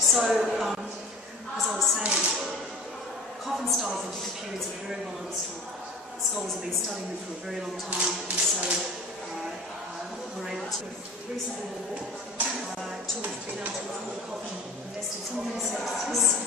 So, um, as I was saying, coffin styles in different periods are very well understood. Scholars have been studying them for a very long time, and so uh, uh, we're able to recently uh, to have been able to look at coffin invested in know,